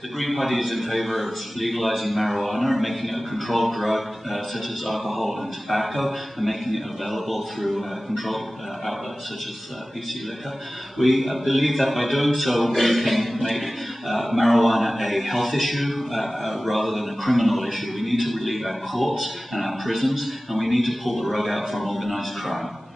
the Green Party is in favour of legalising marijuana making it a controlled drug uh, such as alcohol and tobacco and making it available through uh, controlled uh, outlets such as uh, BC Liquor. We uh, believe that by doing so we can make uh, marijuana a health issue uh, rather than a criminal issue. We need to relieve our courts and our prisons and we need to pull the rug out from organised crime.